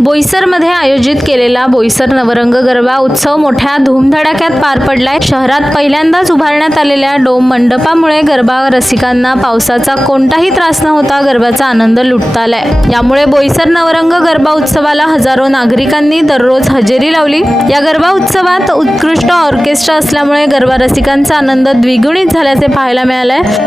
बोईसरमध्ये आयोजित केलेला बोईसर नवरंग गरबा उत्सव मोठ्या धूमधडाक्यात पार पडलाय. शहरात पहिल्यांदाच उभारण्यात आलेल्या डोम मंडपामुळे गरबा रसिकांना पावसाचा कोणताही त्रास न होता गरबाचा आनंद लुटता आलाय यामुळे बोईसर नवरंग गरबा उत्सवाला हजारो नागरिकांनी दररोज हजेरी लावली. या गरबा उत्सवात उत्कृष्ट ऑर्केस्ट्रा असल्यामुळे गरबा रसिकांचा आनंद द्विगुणित झाल्याचे पाहायला मिळालंय.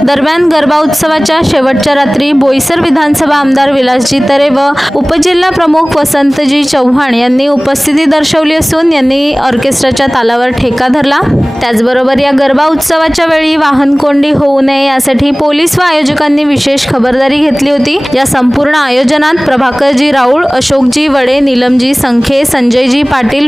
दरम्यान गरबा उत्सवाच्या शेवटच्या रात्री बोईसर विधानसभा आमदार विलासजी तरे व उपजिल्हा प्रमुख वसंतजी चव्हाण यांनी उपस्थिती दर्शवली असून यांनी ऑर्केस्ट्राच्या तालावर ठेका धरला. त्याचबरोबर या गरबा उत्सवाच्या वेळी वाहन कोंडी होऊ नये यासाठी पोलीस व आयोजकांनी विशेष खबरदारी घेतली होती. या संपूर्ण आयोजनात प्रभाकरजी राऊळ अशोकजी वडे निलमजी संखे संजयजी पाटील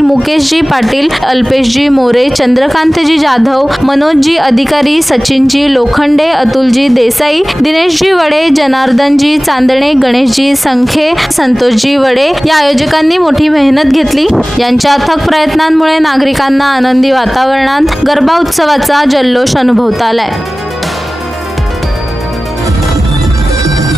मुकेशजी पाटील अल्पेशजी मोरे चंद्रकांतजी जाधव मनोजजी अधिकारी सचिनजी लोखंडे अतुलजी देसाई दिनेशजी वडे जनार्दनजी चांदणे गणेशजी संखे संतोषजी वडे या आयोजकांनी मोठी मेहनत घेतली. यांच्या अथक प्रयत्नांमुळे नागरिकांना आनंदी वातावरणात गरबा उत्सवाचा जल्लोष अनुभवता आलाय.